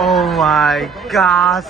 Oh my god！